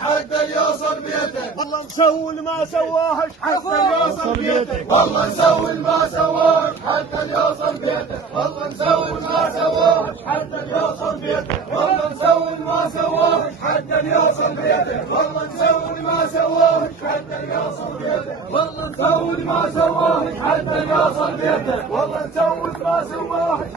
حتى يوصل بيتك والله نسوي ما سواهش حتى يوصل بيتك والله نسوي ما سواهش حتى يوصل بيتك والله نسوي ما سواهش حتى يوصل بيتك والله نسوي ما سواهش حتى يوصل بيتك والله نسوي ما سواهش حتى يوصل بيتك والله نسوي ما سواهش حتى يوصل بيتك والله نسوي ما سواهش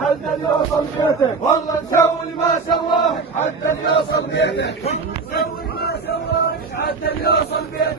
حتى يوصل بيتك والله نسوي ما سواهش عدل يوصل بيتك مش عدل يوصل بيتك.